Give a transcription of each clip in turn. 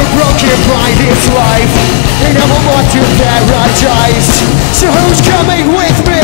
it broken by this life. They never want to paradise. So who's coming with me?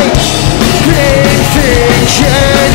Been thinking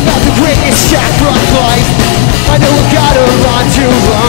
About the greatest act of life. I know I've gotta run to run.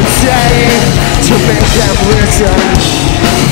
Could to make them listen.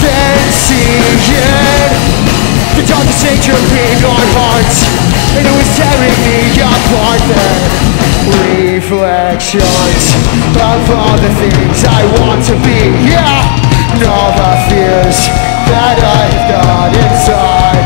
Then seeing the darkest nature in our hearts, and it was tearing me apart. Then reflections of all the things I want to be. Yeah, and all the fears that I've got inside.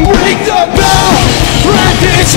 Ring the bell, and this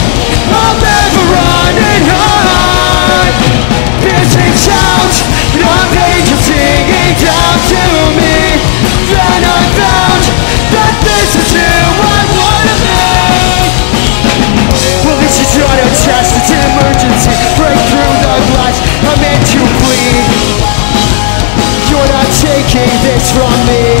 taking this from me.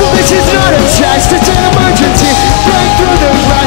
Well, this is not a test, it's an emergency. Break through the glass,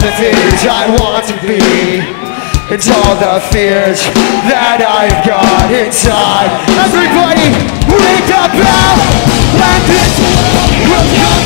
the things I want to be. It's all the fears that I've got inside. Everybody, ring the bell, and this will come